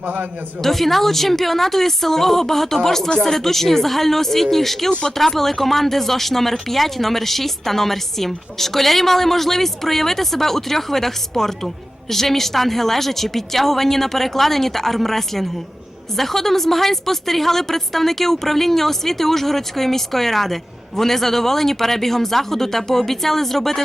змагання. До фіналу чемпіонату із силового багатоборства серед учнів загальноосвітніх шкіл потрапили команди ЗОШ номер 5, номер 6 та номер 7. Школярі мали можливість проявити себе у трьох видах спорту: жимі штанги лежачі, підтягуванні на перекладині та армреслінгу. За ходом змагань спостерігали представники управління освіти Ужгородської міської ради. Вони задоволені перебігом заходу та пообіцяли зробити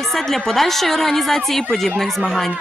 все для подальшої організації подібних змагань.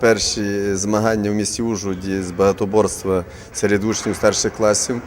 Перші змагання в місті Ужгороді з багатоборства серед учнів старших класів.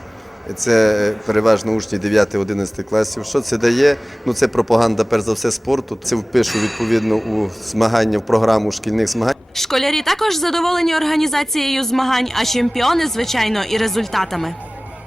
Це е, переважно учні 9-11 класів. Що це дає? Ну це пропаганда, перш за все, спорту. Це впишу відповідно у змагання в програму шкільних змагань. Школярі також задоволені організацією змагань, а чемпіони, звичайно, і результатами.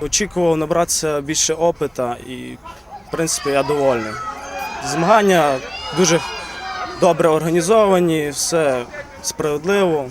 Очікував набратися більше опита і, в принципі, я довольний. Змагання дуже добре організовані, все справедливо.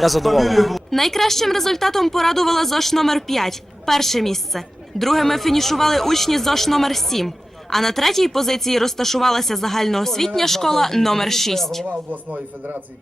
Я задоволений. Найкращим результатом порадувала ЗОШ номер 5 – перше місце. Другими фінішували учні ЗОШ номер 7. А на третій позиції розташувалася загальноосвітня школа номер 6. Голова обласної федерації.